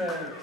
Thanks.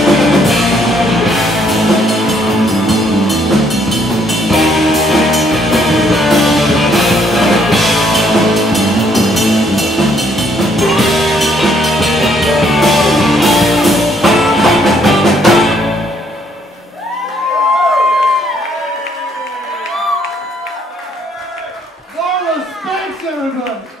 Everybody.